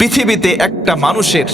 পৃথিবীতে একটা মানুষের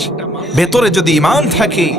ভেতরে যদি ইমান থাকে,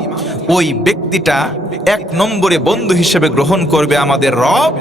ওই ব্যক্তিটা এক নম্বরে বন্ধু হিসেবে গ্রহণ করবে আমাদের রব।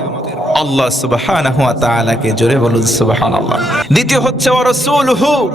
আল্লাহ সুবহানাহু ওয়া তাআলাকে জোরে বলুন সুবহানাল্লাহ। দ্বিতীয় হচ্ছে, ওয়া রাসূলুহু,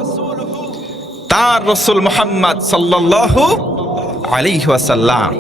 তার রসুল মোহাম্মদ সাল্লাল্লাহু আলাইহি ওয়াসাল্লাম।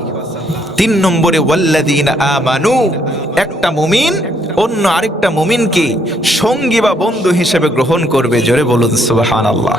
তিন নম্বরে ওয়াল্লাদিন আমানু, একটা মুমিন অন্য আরেকটা মুমিনকে সঙ্গী বা বন্ধু হিসেবে গ্রহণ করবে? জোরে বলুন সুবাহান আল্লাহ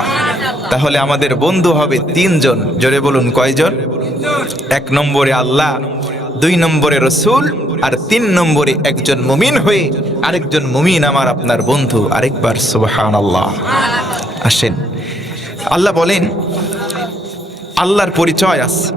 তাহলে আমাদের বন্ধু হবে তিনজন। জোরে বলুন, কয়জন? এক নম্বরে আল্লাহ, দুই নম্বরে রসুল, আর তিন নম্বরে একজন মুমিন হয়ে আরেকজন মুমিন আমার আপনার বন্ধু। আরেকবার সুবাহান আল্লাহ আসেন। আল্লাহ বলেন, আল্লাহর পরিচয় আছে,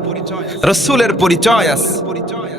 রসুলের পরিচয় আছে।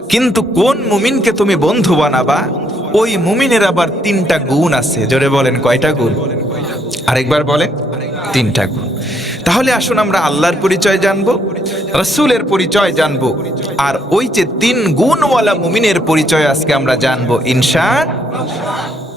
কিন্তু কোন মুমিনকে তুমি বন্ধু বানাবা? ওই মুমিনের আবার তিনটা গুণ আছে। জোরে বলেন, কয়টা গুণ? আরেকবার বলেন, তিনটা গুণ। তাহলে আসুন আমরা আল্লাহর পরিচয় জানব, রসুলের পরিচয় জানব, আর ওই যে তিন গুণওয়ালা মুমিনের পরিচয় আজকে আমরা জানব, ইনশা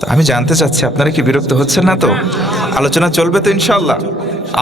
তো আমি জানতে চাচ্ছি, আপনারা কি বিরক্ত হচ্ছেন না তো? আলোচনা চলবে তো ইনশাল্লাহ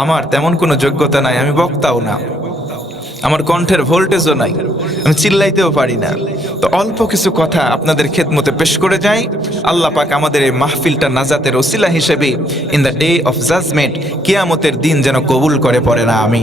আমার তেমন কোনো যোগ্যতা নাই, আমি বক্তাও না। আমার কণ্ঠের ভোল্টেজও নাই, আমি চিল্লাইতেও পারি না। তো অল্প কিছু কথা আপনাদের খেদমতে পেশ করে যাই। আল্লাহ পাক আমাদের এই মাহফিলটা নাজাতের ওসিলা হিসেবে in the day of judgement কিয়ামতের দিন যেন কবুল করে পড়ে না আমি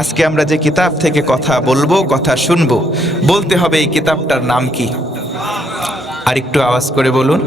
আজকে আমরা যে কিতাব থেকে কথা বলব, কথা শুনব, বলতে হবে এই কিতাবটার নাম কি? আরেকটু আওয়াজ করে বলুন।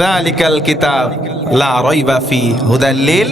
দালিকাল কিতাব লা রাইবা ফি হুদাল লিল।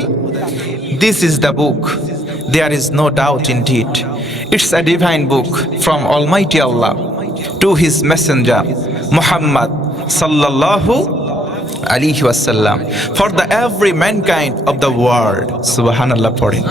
This is the book there is no doubt in it It's a divine book from Almighty Allah to his messenger Muhammad sallallahu alaihi wasallam for the every mankind of the world subhanallah পড়েন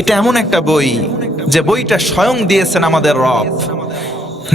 এটা এমন একটা বই যে বইটা স্বয়ং দিয়েছেন আমাদের রব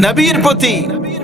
নবীর প্রতি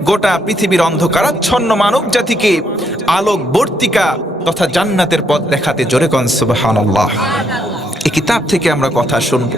গোটা পৃথিবীর অন্ধকারাচ্ছন্ন মানব জাতিকে আলোক বর্তিকা তথা জান্নাতের পথ দেখাতে জোরে কন সুবহানাল্লাহ এই কিতাব থেকে আমরা কথা শুনব।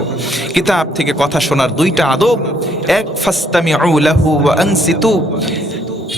কিতাব থেকে কথা শোনার দুইটা আদব, এক, ফাস্তামিউ লাহু ওয়া আনসিতু।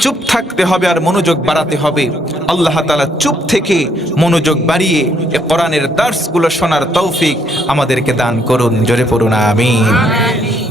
চুপ থাকতে হবে আর মনোযোগ বাড়াতে হবে। আল্লাহ তাআলা চুপ থেকে মনোযোগ বাড়িয়ে এ কোরআনের দার্সগুলো শোনার তৌফিক আমাদেরকে দান করুন। জোরে পড়ুন, আমিন।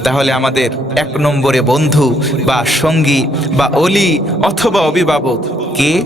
তাহলে আমাদের এক নম্বরে বন্ধু বা সঙ্গী বা অলি অথবা অভিভাবক কে?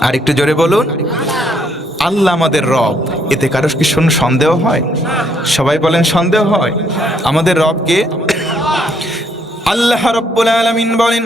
আর একটু জোরে বলুন। আল্লাহ আমাদের রব এতে কারোর কি শুন সন্দেহ হয় সবাই বলেন সন্দেহ হয় আমাদের রব কে আল্লাহ রব্বুল আলামিন বলেন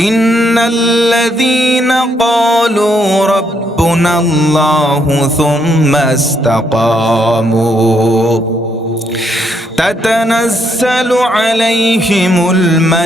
إن الذين قالوا ربنا الله ثم استقاموا تتنزل عليهم الملائكة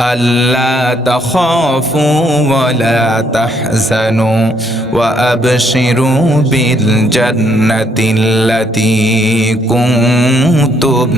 ألا تخافوا ولا تحزنوا وأبشروا بالجنة التي كنتم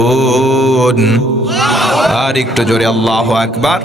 توعدون আর একটু জোরে আল্লাহ আকবার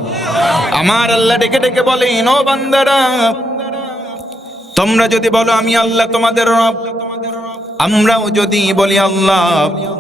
আমার আল্লাহ ডেকে ডেকে বলেন ও বান্দারা তোমরা যদি বলো আমি আল্লাহ তোমাদের রব আমরাও যদি বলি, আল্লাহ,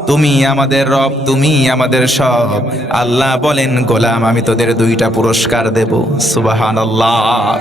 তুমি আমাদের রব, তুমি আমাদের সব। আল্লাহ বলেন, গোলাম, আমি তোদের দুইটা পুরস্কার দেব। সুবাহান আল্লাহ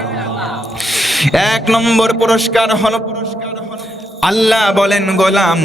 এক নম্বর পুরস্কার হলো, আল্লাহ বলেন, গোলাম,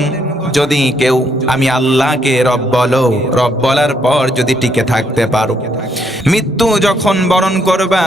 যদি কেউ, আমি আল্লাহকে রব বলো, রব বলার পর যদি টিকে থাকতে পারো। মৃত্যু যখন বরণ করবা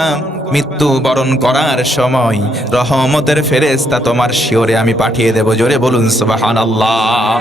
মৃত্যু বরণ করার সময় রহমতের ফেরেস্তা তোমার শিওরে আমি পাঠিয়ে দেব, জোরে বলুন সুবাহান আল্লাহ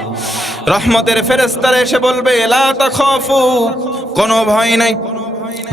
রহমতের ফেরেস্তারা এসে বলবে, লা তাখাফু, কোনো ভয় নাই,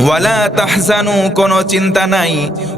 ওয়ালা তাহজানু, কোনো চিন্তা নাই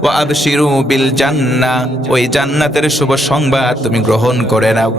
ও আবশিরু বিল জান্নাহ ওই জান্নাতের শুভ সংবাদ তুমি গ্রহণ করে নাও।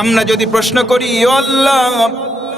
আমরা যদি প্রশ্ন করি আল্লাহ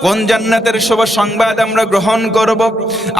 কোন জান্নাতের শুভ সংবাদ আমরা গ্রহণ করব?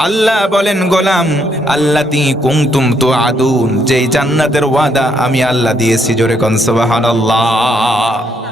আল্লাহ বলেন, গোলাম আল্লাহ তি কুমতুম তো আদুন যেই জান্নাতের ওয়াদা আমি আল্লাহ দিয়েছি, জোরে কনসবাহ সুবহানাল্লাহ।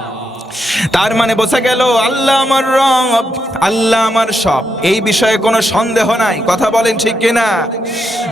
তার মানে বোঝা গেল আল্লাহ আমার রব, আল্লাহ আমার সব। এই বিষয়ে কোনো সন্দেহ নাই। কথা বলেন ঠিক কিনা?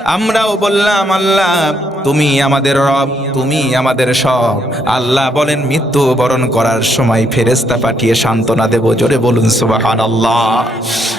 আমরাও বললাম, আল্লাহ, তুমি আমাদের রব, তুমি আমাদের সব। আল্লাহ বলেন, মৃত্যু বরণ করার সময় ফেরেস্তা পাঠিয়ে সান্ত্বনা দেব। জোরে বলুন সুবাহান আল্লাহ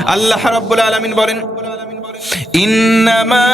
আল্লাহ রাব্বুল আলামিন বলেন إنما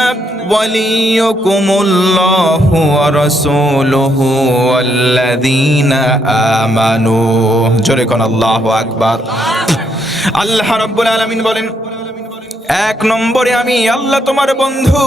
وليكم الله ورسوله والذين آمنوا জোরে কোন আল্লাহু আকবার আল্লাহ রাব্বুল আলামিন বলেন এক নম্বরে আমি আল্লাহ তোমার বন্ধু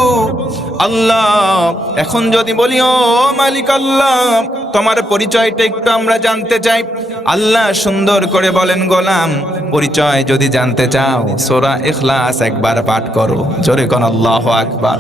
আল্লাহ, এখন যদি বলি, ও মালিক আল্লাহ, তোমার পরিচয়টা একটু আমরা জানতে চাই। আল্লাহ সুন্দর করে বলেন, গোলাম, পরিচয় যদি জানতে চাও, সোরা ইখলাস একবার পাঠ করো। জোরে কোন আল্লাহ আকবার।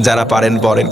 যারা পারেন, পড়েন।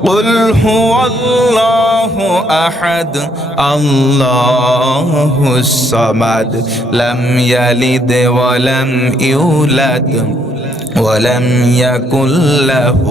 কুল হুয়াল্লাহু আহাদ আল্লাহুস সামাদ, লাম ইয়ালিদ ওয়া লাম ইউলাদ। ولم يكن له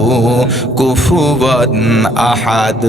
كفوا আহাদ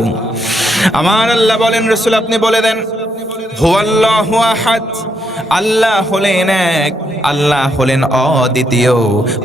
আমার আল্লাহ বলেন রসুল আপনি বলে দেন হুয়াল্লাহু আহাদ আল্লাহ হলেন এক আল্লাহ হলেন অদ্বিতীয়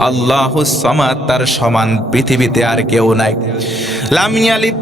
আল্লাহ সমাদ তার সমান পৃথিবীতে আর কেউ নাই লাম ইয়ালিদ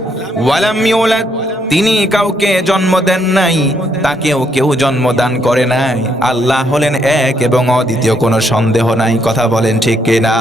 তিনি কাউকে জন্ম দেন নাই, তাকেও কেউ জন্মদান করে নাই। আল্লাহ হলেন এক এবং অদ্বিতীয়, কোনো সন্দেহ নাই, কথা বলেন ঠিক কিনা?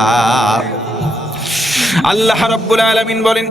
আল্লাহ রাব্বুল আলামিন বলেন,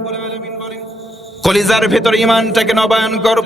কলিজার ভেতর ইমানটাকে নবায়ন করো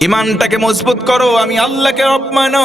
ইমানটাকে মজবুত করো, আমি আল্লাহকে রব মানো,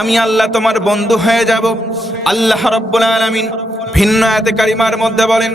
আমি আল্লাহ তোমার বন্ধু হয়ে যাব। আল্লাহ রাব্বুল আলামিন ভিন্ন আয়াতে কারিমার মধ্যে বলেন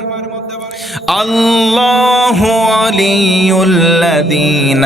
الله ولي الذين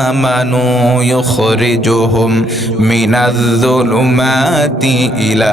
آمنوا يخرجهم من الظلمات إلى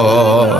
النور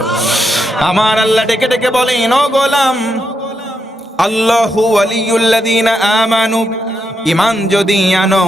আমার আল্লাহ ডেকে ডেকে বলেন ও গোলাম আল্লাহু ওয়ালিউল্লাযীনা আমানু ইমান যদি আনো,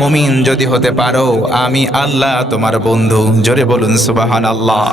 মুমিন যদি হতে পারো, আমি আল্লাহ তোমার বন্ধু। জোরে বলুন সুবাহান আল্লাহ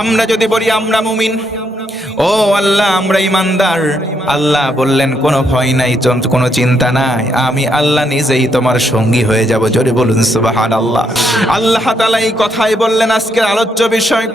আমরা যদি বলি আমরা মুমিন, ও আল্লাহ, আমরা ইমানদার আল্লাহ বললেন, কোনো ভয় নাই কোনো চিন্তা নাই। আমি আল্লাহ নিজেই তোমার সঙ্গী হয়ে যাব। জোরে বলুন সুবাহান আল্লাহ আল্লাহ তালা এই কথাই বললেন আজকের আলোচ্য বিষয়।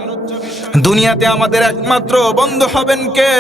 দুনিয়াতে আমাদের একমাত্র বন্ধু হবেন কে?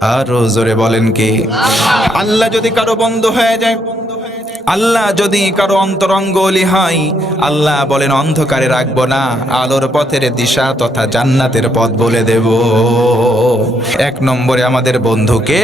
আরও জোরে বলেন কে? আল্লাহ যদি কারও বন্ধ হয়ে যায়, আল্লাহ যদি কারও অন্তরঙ্গ অলি হয়, আল্লাহ বলেন, অন্ধকারে রাখব না, আলোর পথের দিশা তথা জান্নাতের পথ বলে দেব। এক নম্বরে আমাদের বন্ধুকে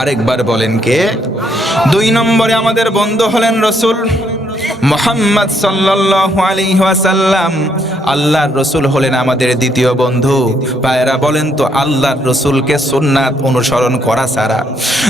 আরেকবার বলেন কে? দুই নম্বরে আমাদের বন্ধু হলেন রসুল মোহাম্মদ সাল্লাল্লাহু আলাইহি ওয়াসাল্লাম। আল্লাহর রসুল হলেন আমাদের দ্বিতীয় বন্ধু। পায়রা বলেন তো আল্লাহর রসুলকে সুন্নাত অনুসরণ করা ছাড়া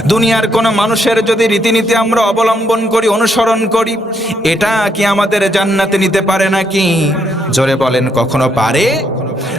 দুনিয়ার কোন মানুষের যদি রীতিনীতি আমরা অবলম্বন করি, অনুসরণ করি, এটা কি আমাদের জান্নাতে নিতে পারে নাকি? জোরে বলেন, কখনো পারে?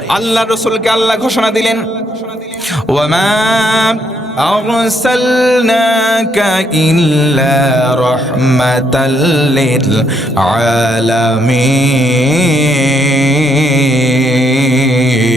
আল্লাহ রসুলকে আল্লাহ ঘোষণা দিলেন ওয়ামা أرسلناك إلا رحمة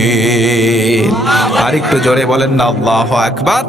للعالمين আরেকটু জোরে বলেন না আল্লাহ আকবার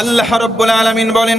আল্লাহ রব্বুল আলামিন বলেন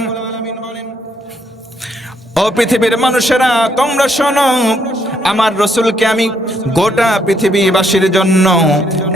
ও পৃথিবীর মানুষেরা, তোমরা শোনো, আমার রসুলকে আমি গোটা পৃথিবীবাসীর জন্য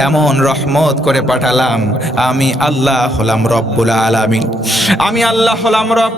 এমন রহমত করে পাঠালাম। আমি আল্লাহ হলাম রব্বুল আলামিন। আমি আল্লাহ হলাম রব,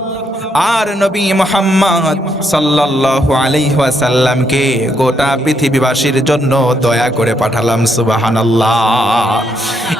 আর নবী মোহাম্মদ সাল্লাল্লাহু আলাইহি ওয়াসাল্লামকে গোটা পৃথিবীবাসীর জন্য দয়া করে পাঠালাম, সুবহানাল্লাহ।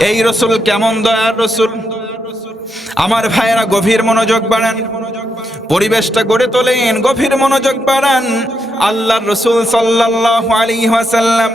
এই রসুল কেমন দয়ার রসুল? আমার ভাইয়েরা গভীর মনোযোগ বাড়ান। পরিবেশটা গড়ে তোলেন, গভীর মনোযোগ বাড়ান। আল্লাহর রসুল সাল্লাল্লাহু আলী ওয়াসাল্লাম,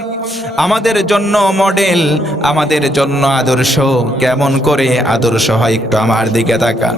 আমাদের জন্য মডেল, আমাদের জন্য আদর্শ। কেমন করে আদর্শ হয় একটু আমার দিকে তাকান।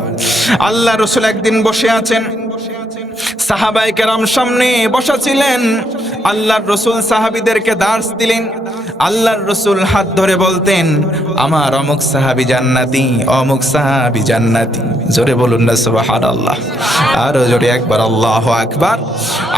আল্লাহ রসুল একদিন বসে আছেন। সাহাবাই কেরাম সামনে বসা ছিলেন আল্লাহর রসুল সাহাবিদেরকে দার্স দিলেন। আল্লাহর রসুল হাত ধরে বলতেন, আমার অমুক সাহাবি জান্নাতি, অমুক সাহাবি জান্নাতি। জোরে বলুন না সুবাহান আল্লাহ আরও জোরে একবার, আল্লাহ একবার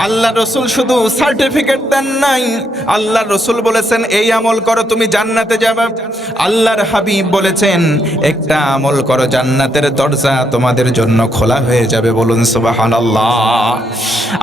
আল্লাহ রসুল শুধু সার্টিফিকেট দেন নাই। আল্লাহ রসুল বলেছেন, এই আমল করো, তুমি জান্নাতে যাবে। আল্লাহর হাবিব বলেছেন, একটা আমল করো, জান্নাতের দরজা তোমাদের জন্য খোলা হয়ে যাবে। বলুন সুবাহান আল্লাহ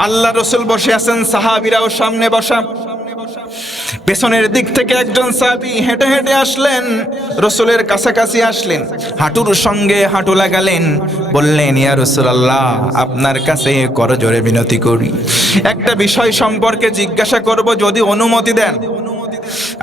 আল্লাহ রসুল বসে আছেন, সাহাবিরাও সামনে বসা। পেছনের দিক থেকে একজন সাহাবি হেঁটে হেঁটে আসলেন, রসুলের কাছাকাছি আসলেন। হাঁটুর সঙ্গে হাঁটু লাগালেন, বললেন, ইয়া রসুল আল্লাহ আপনার কাছে করজোরে বিনতি করি। একটা বিষয় সম্পর্কে জিজ্ঞাসা করব, যদি অনুমতি দেন।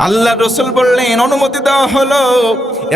আল্লাহ রসুল বললেন, অনুমতি দেওয়া হলো।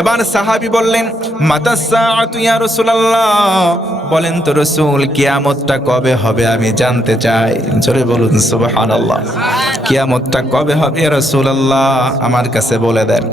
এবার সাহাবি বললেন, মাতাসা ইয়া রসুলাল্লাহ। বলেন তো রসুল, কিয়ামতটা কবে হবে আমি জানতে চাই। জোরে বলুন, সুবহানাল্লাহ। কিয়ামতটা কবে হবে রসুল আল্লাহ আমার কাছে বলে দেন।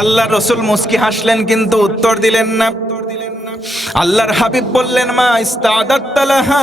আল্লাহ রসুল মুস্কি হাসলেন, কিন্তু উত্তর দিলেন না। আল্লাহর হাবিব বললেন, মা ইস্তাদাত্তালাহা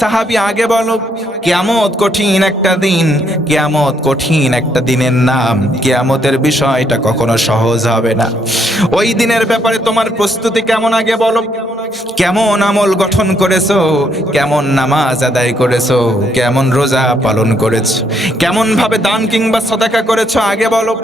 সাহাবী আগে বলো কিয়ামত কঠিন একটা দিন। কেয়ামত কঠিন একটা দিনের নাম। কিয়ামতের বিষয়টা কখনো সহজ হবে না। ওই দিনের ব্যাপারে তোমার প্রস্তুতি কেমন আগে বলো? কেমন আমল গঠন করেছ? কেমন নামাজ আদায় করেছ? কেমন রোজা পালন করেছ? কেমন ভাবে দান কিংবা সদাকা করেছ? আগে বলো।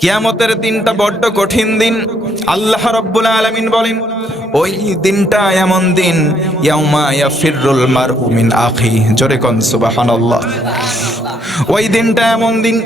কিয়ামতের দিনটা বড্ড কঠিন দিন। আল্লাহ রব্বুল আলামিন বলেন, ওই দিনটা এমন দিন, ইয়াউমা ইয়াফিরুল মারউ মিন আখি জোরে কোন সুবহানাল্লাহ। ওই দিনটা এমন দিন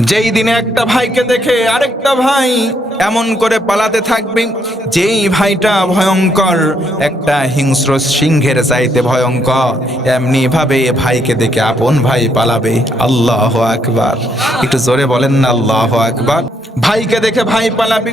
যেই দিনে একটা ভাইকে দেখে আরেকটা ভাই এমন করে পালাতে থাকবে, যেই ভাইটা ভয়ঙ্কর, একটা হিংস্র সিংহের চাইতে ভয়ঙ্কর, এমনি ভাবে ভাইকে দেখে আপন ভাই পালাবে। আল্লাহ আকবার। একটু জোরে বলেন না, আল্লাহ আকবার। ভাইকে দেখে ভাই পালাবে,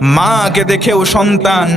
মাকে দেখেও সন্তান,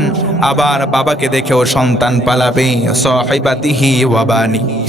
আবার বাবাকে দেখেও সন্তান পালাবে। সহিবাতিহি ওয়াবানি।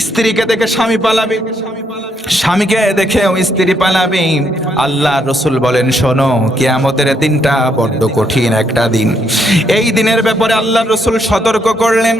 স্ত্রীকে দেখে স্বামী পালাবে স্বামী পালাবে। স্বামীকে দেখে স্ত্রী পালাবে। আল্লাহ রসুল বলেন, শোনো, কেয়ামতের দিনটা বড্ড কঠিন একটা দিন। এই দিনের ব্যাপারে আল্লাহ রসুল সতর্ক করলেন।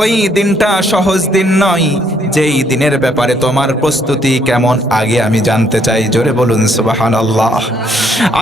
ওই দিনটা সহজ দিন নয়। যেই দিনের ব্যাপারে তোমার প্রস্তুতি কেমন, আগে আমি জানতে চাই। জোরে বলুন সুবাহান আল্লাহ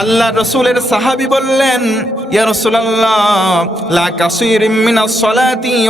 আল্লাহ রসুলের সাহাবি বললেন, ইয়া রাসূলুল্লাহ, লা কাসীরিম মিনাস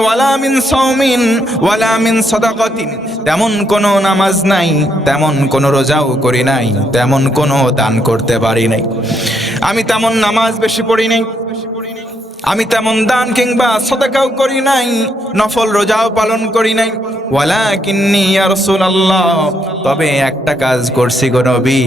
ওয়ালা মিন সাওমিন ওয়ালা মিন সাদাকাতিন। তেমন কোনো নামাজ নাই, তেমন কোনো রোজাও করি নাই, তেমন কোনো দান করতে পারি নাই। আমি তেমন নামাজ বেশি পড়ি নাই। আমি তেমন দান কিংবা সদাকাও করি নাই, নফল রোজাও পালন করি নাই। ওয়ালা কিন্নি ইয়া রাসূলুল্লাহ, তবে একটা কাজ করছি গো নবী,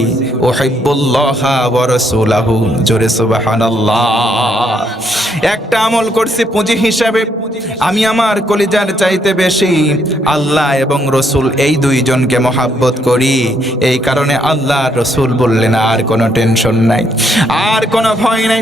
উহিব্বুল্লাহ ওয়া রাসূলাহু, জোরে সুবহানাল্লাহ। একটা আমল করছি পুঁজি হিসাবে, আমি আমার কলিজার চাইতে বেশি, আল্লাহ এবং রসুল এই দুইজনকে মহাব্বত করি। এই কারণে আল্লাহ রসুল বললেন, আর কোনো টেনশন নাই, আর কোনো ভয় নাই।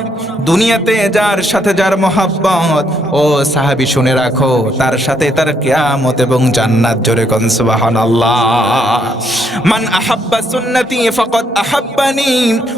দুনিয়াতে যার সাথে যার মহাব্বত। ও সাহাবি শুনে রাখো, তার সাথে তার কিয়ামত এবং জান্নাত জোরে কোন সুবহানাল্লাহ। মান আহাব্বা সুন্নতি ফাকাদ আহাব্বানি,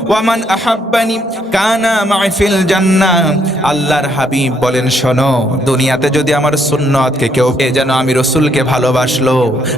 ওয়া মান আহাব্বানি কানা মা'i ফিল আল্লাহর হাবিব বলেন, শোনো, দুনিয়াতে যদি আমার সুন্নতকে কেউ পেয়ে যেন আমি রসুলকে ভালোবাসলো,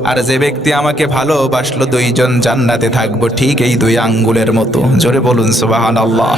আর যে ব্যক্তি আমাকে ভালোবাসলো, দুইজন জান্নাতে থাকব ঠিক এই দুই আঙ্গুলের মতো। জোরে বলুন সুবাহান আল্লাহ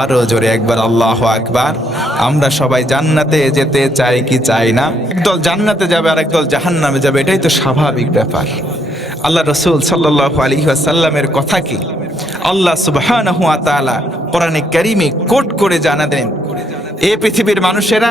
আরও জোরে একবার আল্লাহ আকবার। আমরা সবাই জান্নাতে যেতে চাই কি চাই না? একদল জান্নাতে যাবে আর একদল জাহান নামে যাবে। এটাই তো স্বাভাবিক ব্যাপার। আল্লাহ রসুল সাল্লাহ আলী সাল্লামের কথা কি? আল্লাহ সুবাহ কোরআনে কারিমে কোট করে জানা দেন এ পৃথিবীর মানুষেরা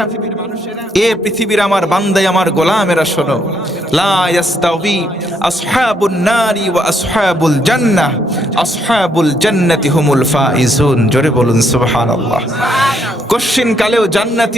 এ পৃথিবীর আমার বান্দাই, আমার গোলামেরা শোনো। লা আসহাবুল জান্নাহ জান্নাতি হুমুল জোরে বলুন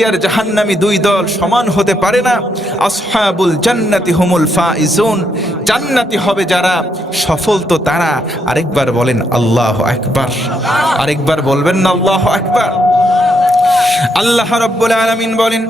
আর জাহান্নামী দুই দল সমান হতে পারে না। হুমুল হবে যারা সফল তো তারা। আরেকবার বলেন, আল্লাহ আকবার। আরেকবার বলবেন না, আল্লাহ আকবার। আল্লাহ রব্বুল আলামিন বলেন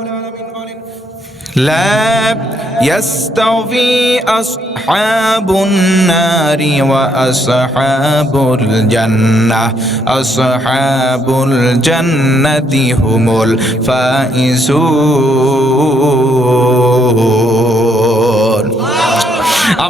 لا يستوي أصحاب النار وأصحاب الجنة أصحاب الجنة هم الفائزون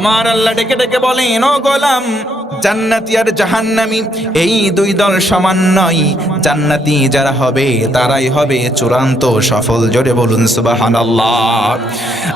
আমার আল্লাহ ডেকে ডেকে বলে ও গোলাম, জান্নাতি আর জাহান্নামি, এই দুই দল সমান নয়। জান্নাতি যারা হবে, তারাই হবে চূড়ান্ত সফল। জোরে বলুন সুবাহান আল্লাহ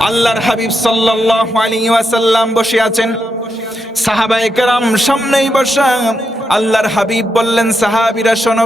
আল্লাহর হাবিব সাল্লাল্লাহু আলাইহি ওয়াসাল্লাম বসে আছেন। সাহাবায়ে কেরাম সামনেই বসা আল্লাহর হাবিব বললেন সাহাবীরা শোনো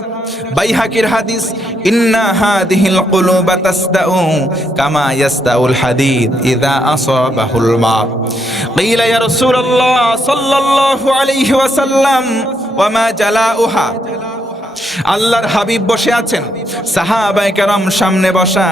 বাইহাকির হাদিস ইন্না হাদিহিল কুলুবা তাসদাউ কামা ইয়াসদাউল হাদিদ ইযা আসাবাহুল মা قيل يا رسول الله صلى الله عليه وسلم وما جلاؤها আল্লাহর হাবিব বসে আছেন কেরাম সামনে বসা।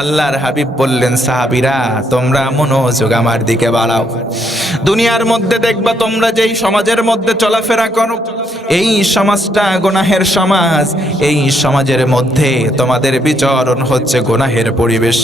আল্লাহর হাবিব বললেন, সাহাবীরা, তোমরা মনোযোগ আমার দিকে বাড়াও। দুনিয়ার মধ্যে দেখবা তোমরা যেই সমাজের মধ্যে চলাফেরা করো, এই সমাজটা গোনাহের সমাজ, এই সমাজের মধ্যে তোমাদের বিচরণ হচ্ছে গোনাহের পরিবেশ।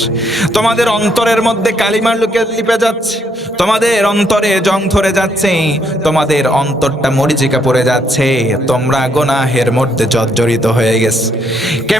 তোমাদের অন্তরের মধ্যে কালিমার লুকে লিপে যাচ্ছে, তোমাদের অন্তরে জং ধরে যাচ্ছে, তোমাদের অন্তরটা মরিচিকা পড়ে যাচ্ছে, তোমরা গোনাহের মধ্যে জর্জরিত হয়ে গেছে।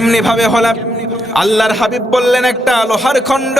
কেমনি ভাবে হলাম? আল্লাহর হাবিব বললেন, একটা লোহার খণ্ড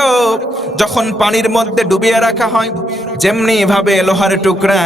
যখন পানির মধ্যে ডুবিয়ে রাখা হয়, যেমনি ভাবে লোহার টুকরা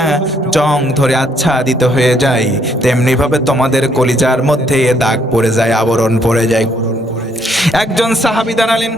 জং ধরে আচ্ছাদিত হয়ে যায়, তেমনি ভাবে তোমাদের কলিজার মধ্যে দাগ পড়ে যায়, আবরণ পড়ে যায়। একজন সাহাবি দাঁড়ালেন।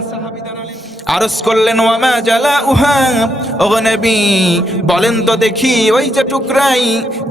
আরস করলেন, ওয়ামা জালা উহা ও নবী, বলেন তো দেখি, ওই যে টুকরাই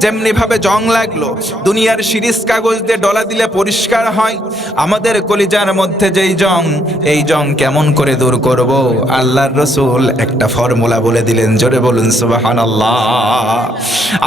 যেমনি ভাবে জং লাগল, দুনিয়ার সিরিজ কাগজ দিয়ে ডলা দিলে পরিষ্কার হয়। আমাদের কলিজার মধ্যে যেই জং, এই জং কেমন করে দূর করব? আল্লাহর রসুল একটা ফর্মুলা বলে দিলেন, জোরে বলুন সুবাহান আল্লাহ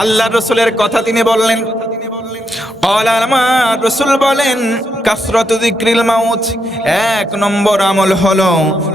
আল্লাহ রসুলের কথা তিনি বললেন রসুল বলেন, কাসরত যিকরিল মাউত, এক নম্বর আমল হলো,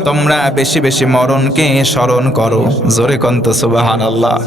তোমরা বেশি বেশি মরণকে স্মরণ করো। জোরে কন্ত সুবহানাল্লাহ।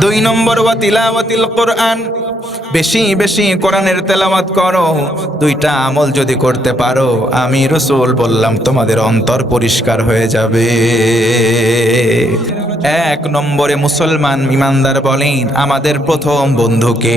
দুই নম্বর, ওয়া তিলাওয়াতিল কোরআন, বেশি বেশি কোরআনের তেলাওয়াত করো। দুইটা আমল যদি করতে পারো, আমি রসুল বললাম, তোমাদের অন্তর পরিষ্কার হয়ে যাবে। এক নম্বরে মুসলমান ইমানদার বলেন, আমাদের প্রথম বন্ধুকে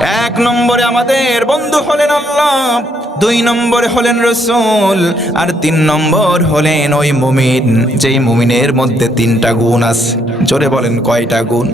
এক নম্বরে আমাদের বন্ধু হলেন আল্লাহ, দুই নম্বরে হলেন রসুল, আর তিন নম্বর হলেন ওই মুমিন, যেই মুমিনের মধ্যে তিনটা গুণ আছে। জোরে বলেন কয়টা গুণ?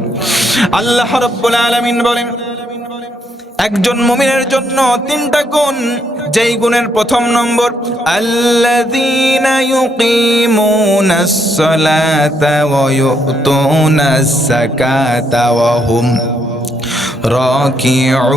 আল্লাহ রব্বুল আলামিন বলেন, একজন মুমিনের জন্য তিনটা গুণ, যেই গুণের প্রথম নম্বর, আল্লাযীনা ওয়া হুম। রাকিউন।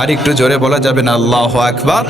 আর একটু জোরে বলা যাবে না আল্লাহ আকবার।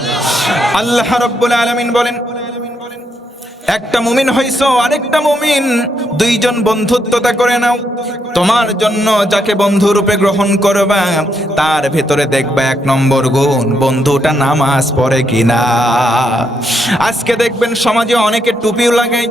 আল্লাহ রাব্বুল আলামিন বলেন একটা মুমিন হইছো, আরেকটা মুমিন। দুইজন বন্ধুত্বতা করে নাও। তোমার জন্য যাকে বন্ধু রূপে গ্রহণ করবা, তার ভেতরে দেখবা এক নম্বর গুণ, বন্ধুটা নামাজ পড়ে কিনা। আজকে দেখবেন সমাজে অনেকে টুপিও লাগায়।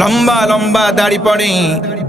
লম্বা লম্বা দাড়ি পড়ে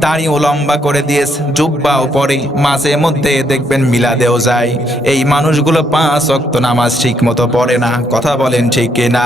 দাড়িও লম্বা করে দিয়েছে জুব্বাও পরে, মাঝে মধ্যে দেখবেন মিলাদেও যায়। এই মানুষগুলো পাঁচ অক্ত নামাজ ঠিক মতো পড়ে না, কথা বলেন ঠিক কিনা।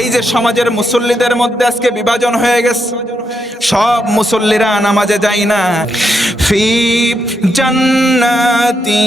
এই যে সমাজের মুসল্লিদের মধ্যে আজকে বিভাজন হয়ে গেছে। সব মুসল্লিরা নামাজে যায় না। ফি জান্নাতি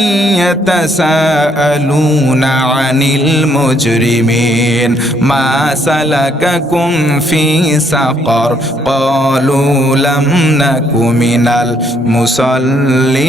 আনিল মুজরিমিন। মা সালাকাকুম ফি ক্বালু লাম নাকু মিনাল মুসাল্লিন।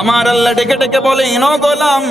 আমার আল্লাহ ডেকে ডেকে বলে, ইনো গোলাম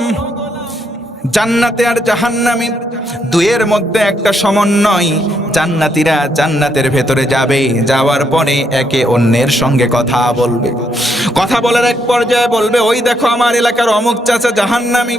জান্নাতে আর জাহান্নামে। দুয়ের মধ্যে একটা সমন্বয়। জান্নাতীরা জান্নাতের ভেতরে যাবে, যাওয়ার পরে একে অন্যের সঙ্গে কথা বলবে। কথা বলার এক পর্যায়ে বলবে, ওই দেখো আমার এলাকার অমুক চাচা জাহান্নামী।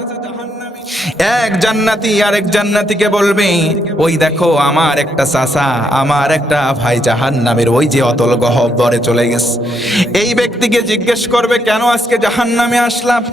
এক জান্নাতি আরেক জান্নাতিকে বলবে, ওই দেখো আমার একটা চাচা, আমার একটা ভাই জাহান নামের ওই যে অতল গহব্বরে চলে গেছে। এই ব্যক্তিকে জিজ্ঞেস করবে, কেন আজকে জাহান নামে আসলাম?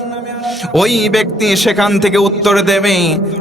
ওই ব্যক্তি সেখান থেকে উত্তর দেবে,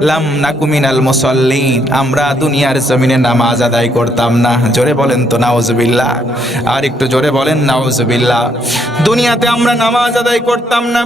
লাম নাকুমিনাল মুসল্লি আমরা দুনিয়ার জমিনে নামাজ আদায় করতাম না। জোরে বলেন তো নাউজবিল্লা আর একটু জোরে বলেন নাউজবিল্লা দুনিয়াতে আমরা নামাজ আদায় করতাম না।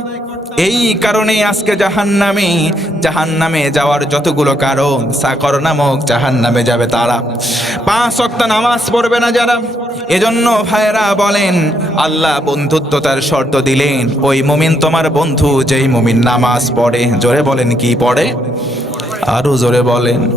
এই কারণে আজকে জাহান্নামে জাহান্নামে যাওয়ার যতগুলো কারণ, সাকর নামক জাহান্নামে যাবে তারা। পাঁচ ওয়াক্ত নামাজ পড়বে না যারা? এজন্য ভাইরা বলেন, আল্লাহ বন্ধুত্বতার শর্ত দিলেন। ওই মুমিন তোমার বন্ধু, যেই মুমিন নামাজ পড়ে। জোরে বলেন কি পড়ে? আরও জোরে বলেন।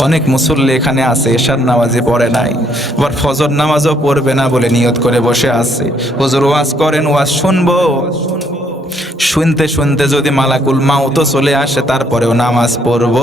অনেক মুসল্লি এখানে আছে, এশার নামাজে পড়ে নাই। আবার ফজর নামাজও পড়বে না বলে নিয়ত করে বসে আছে। হুজুর ওয়াজ করেন, ওয়াজ শুনব। শুনতে শুনতে যদি মালাকুল মাউতো চলে আসে, তারপরেও নামাজ পড়ব।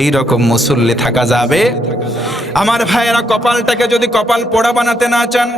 এই রকম মুসল্লি থাকা যাবে। আমার ভাইয়েরা কপালটাকে যদি কপাল পোড়া বানাতে না চান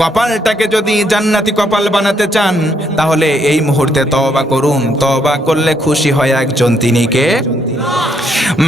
কপালটাকে যদি জান্নাতি কপাল বানাতে চান, তাহলে এই মুহূর্তে তওবা করুন। তওবা করলে খুশি হয় একজন তিনি কে?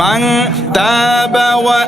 মান তাবা ওয়া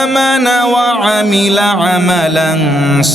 আমানা ওয়া আমিলা আমালান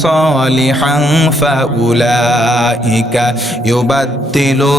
সালিহান ফাউলাইকা ইউবাদদিলুল্লাহু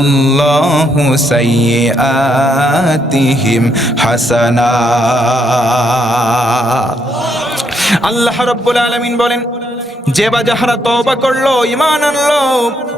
সাইয়্যাতিহিম হাসানাত আল্লাহ রাব্বুল আলামিন বলেন যে বা যাহারা তওবা করল, ঈমান আনলো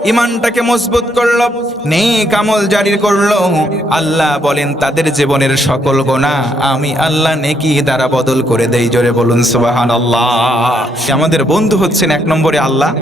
ইমানটাকে মজবুত করল, নেক আমল জারি করল, আল্লাহ বলেন, তাদের জীবনের সকল গোনা আমি আল্লাহ নেকি দ্বারা বদল করে দেই। জোরে বলুন, সুবহানাল্লাহ। আমাদের বন্ধু হচ্ছেন এক নম্বরে আল্লাহ,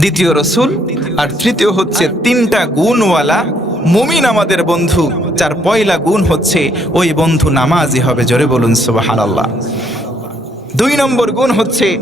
দ্বিতীয় রসুল, আর তৃতীয় হচ্ছে তিনটা গুণওয়ালা মুমিন আমাদের বন্ধু, যার পয়লা গুণ হচ্ছে ওই বন্ধু নামাজি হবে। জোরে বলুন, সুবহানাল্লাহ। দুই নম্বর গুণ হচ্ছে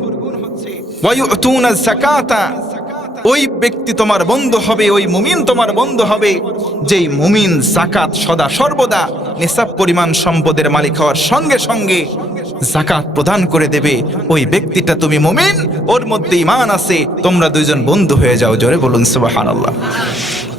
ওই ব্যক্তি তোমার বন্ধু হবে, ওই মুমিন তোমার বন্ধু হবে, যেই মুমিন জাকাত সদা সর্বদা নিসাব পরিমাণ সম্পদের মালিক হওয়ার সঙ্গে সঙ্গে জাকাত প্রদান করে দেবে। ওই ব্যক্তিটা তুমি মুমিন, ওর মধ্যে ইমান আছে, তোমরা দুইজন বন্ধু হয়ে যাও, জোরে বলুন সুবহানাল্লাহ।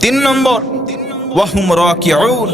তিন নম্বর, ওয়াহুম রাকিউন।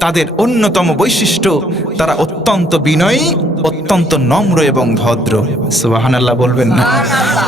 তাদের অন্যতম বৈশিষ্ট্য, তারা অত্যন্ত বিনয়ী, অত্যন্ত নম্র এবং ভদ্র। সুবাহানাল্লাহ বলবেন না?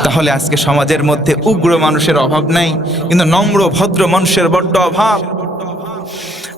তাহলে আজকে সমাজের মধ্যে উগ্র মানুষের অভাব নাই, কিন্তু নম্র, ভদ্র মানুষের বড্ড অভাব।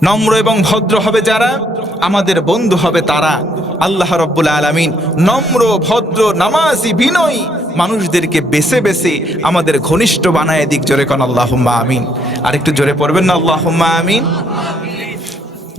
নম্র এবং ভদ্র হবে যারা? আমাদের বন্ধু হবে তারা। আল্লাহ রব্বুল আলামিন নম্র, ভদ্র, নামাজি, বিনয়ী মানুষদেরকে বেছে বেছে আমাদের ঘনিষ্ঠ বানায় দিক। জোরে কন আল্লাহ আমিন। আর একটু জোরে পড়বেন না? আল্লাহ আমিন।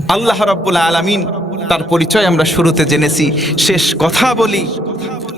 আল্লাহ রাব্বুল আলামিন তার পরিচয় আমরা শুরুতে জেনেছি। শেষ কথা বলি,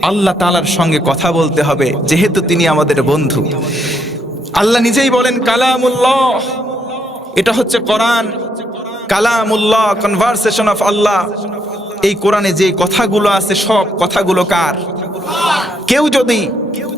আল্লাহ তালার সঙ্গে কথা বলতে হবে, যেহেতু তিনি আমাদের বন্ধু। আল্লাহ নিজেই বলেন, কালামুল্লাহ। এটা হচ্ছে কোরআন। কালামুল্লাহ কনভারসেশন অফ আল্লাহ এই কোরআনে যে কথাগুলো আছে, সব কথাগুলো কার? কেউ যদি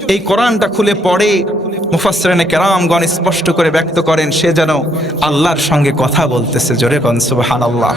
এই কোরআনটা খুলে পড়ে মুফাসসিরিনে কেরামগণ স্পষ্ট করে ব্যক্ত করেন, সে যেন আল্লাহর সঙ্গে কথা বলতেছে। জোরে কন, সুবহানাল্লাহ।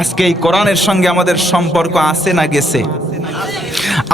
আজকে এই কোরআনের সঙ্গে আমাদের সম্পর্ক আছে না গেছে?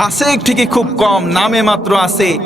আছে ঠিকই খুব কম, নামে মাত্র আছে।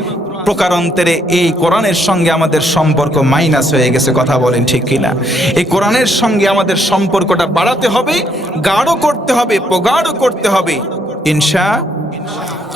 প্রকারান্তরে এই কোরআনের সঙ্গে আমাদের সম্পর্ক মাইনাস হয়ে গেছে, কথা বলেন ঠিক কিনা? এই কোরআনের সঙ্গে আমাদের সম্পর্কটা বাড়াতে হবে, গাঢ় করতে হবে প্রগাঢ় করতে হবে। ইনশা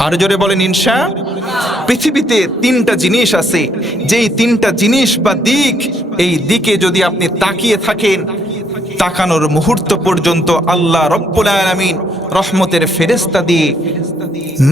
আর জোরে বলেন ইনশা পৃথিবীতে তিনটা জিনিস আছে। যেই তিনটা জিনিস বা দিক, এই দিকে যদি আপনি তাকিয়ে থাকেন, তাকানোর মুহূর্ত পর্যন্ত আল্লাহ রব্বুল আলামিন রহমতের ফেরেস্তা দিয়ে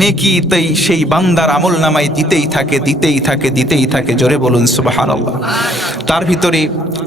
নেকি তাই সেই বান্দার আমল নামায় দিতেই থাকে দিতেই থাকে দিতেই থাকে। জোরে বলুন, সুবহানাল্লাহ। তার ভিতরে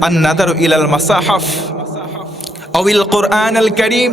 আন্নাদারু ইলাল মাসাহাফ অবিল কোরআন আল করিম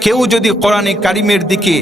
কেউ যদি কোরআনে কারিমের দিকে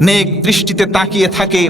নেক দৃষ্টিতে তাকিয়ে থাকে,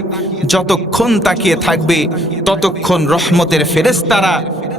যতক্ষণ তাকিয়ে থাকবে, ততক্ষণ রহমতের ফেরেস্তারা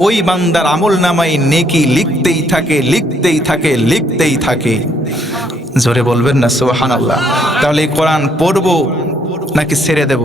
ওই বান্দার আমল নামায় নেকি লিখতেই থাকে লিখতেই থাকে লিখতেই থাকে। জোরে বলবেন না সোহান আল্লাহ তাহলে এই কোরআন পড়ব নাকি ছেড়ে দেব?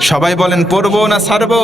সবাই বলেন, পড়ব না ছাড়বো?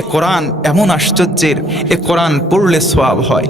এ কোরআন এমন আশ্চর্যের, এ কোরআন পড়লে সোয়াব হয়।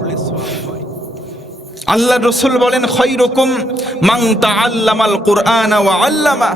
আল্লাহ রসুল বলেন খৈরকম মাং তাআল্লামাল কুরআন আল্লামা।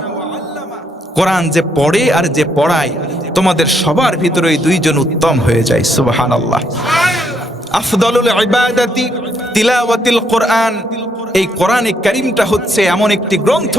কোরআন যে পড়ে আর যে পড়ায়, তোমাদের সবার ভিতরে দুইজন উত্তম হয়ে যায়, সুবহানাল্লাহ। আফদলুল ইবাদাতি তিলাওয়াতিল কোরআন। এই কোরআনে কারিমটা হচ্ছে এমন একটি গ্রন্থ,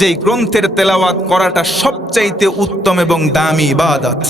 যেই গ্রন্থের তেলাওয়াত করাটা সবচাইতে উত্তম এবং দামি ইবাদত।